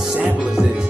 Sample is this?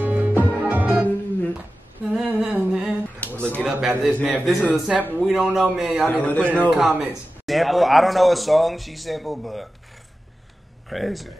Look it up after this, man. If this is a sample we don't know, man, y'all need to put it in the comments. Sample. I don't know what song she sampled, but crazy.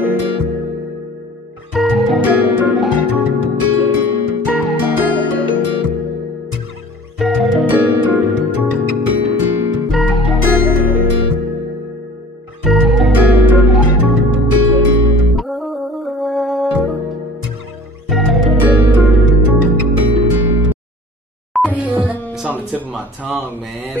It's on the tip of my tongue, man.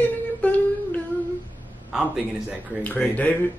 I'm thinking it's that crazy. Craig David.